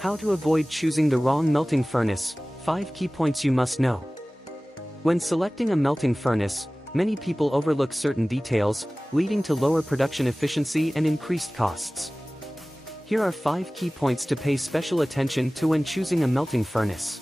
How to avoid choosing the wrong melting furnace, 5 key points you must know. When selecting a melting furnace, many people overlook certain details, leading to lower production efficiency and increased costs. Here are 5 key points to pay special attention to when choosing a melting furnace.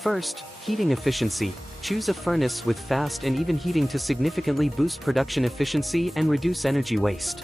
First, heating efficiency. Choose a furnace with fast and even heating to significantly boost production efficiency and reduce energy waste.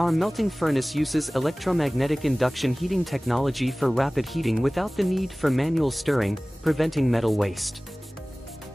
Our melting furnace uses electromagnetic induction heating technology for rapid heating without the need for manual stirring, preventing metal waste.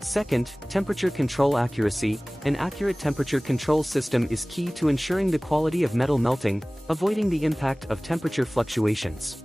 Second, temperature control accuracy. An accurate temperature control system is key to ensuring the quality of metal melting, avoiding the impact of temperature fluctuations.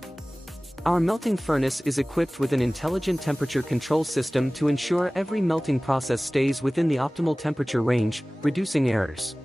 Our melting furnace is equipped with an intelligent temperature control system to ensure every melting process stays within the optimal temperature range, reducing errors.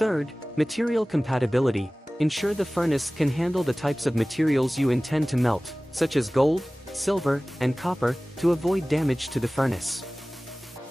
Third, material compatibility. Ensure the furnace can handle the types of materials you intend to melt, such as gold, silver, and copper, to avoid damage to the furnace.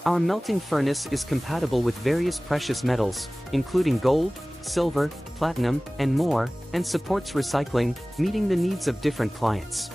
Our melting furnace is compatible with various precious metals, including gold, silver, platinum, and more, and supports recycling, meeting the needs of different clients.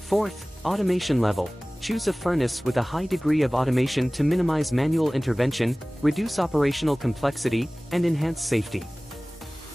Fourth, automation level. Choose a furnace with a high degree of automation to minimize manual intervention, reduce operational complexity, and enhance safety.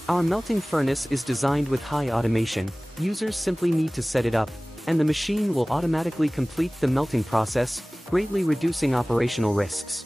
Our melting furnace is designed with high automation, users simply need to set it up, and the machine will automatically complete the melting process, greatly reducing operational risks.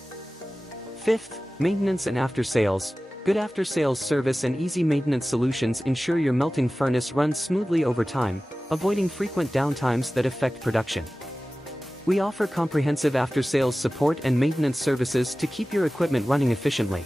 Fifth, maintenance and after-sales. Good after-sales service and easy maintenance solutions ensure your melting furnace runs smoothly over time, avoiding frequent downtimes that affect production. We offer comprehensive after-sales support and maintenance services to keep your equipment running efficiently.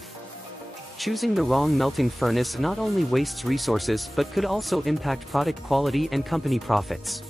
Choosing the wrong melting furnace not only wastes resources but could also impact product quality and company profits.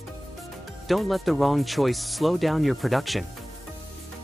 Don't let the wrong choice slow down your production.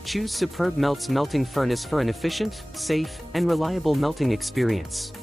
Choose Superb Melts Melting Furnace for an efficient, safe, and reliable melting experience.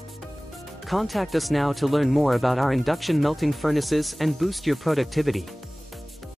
Contact us now to learn more about our induction melting furnaces and boost your productivity.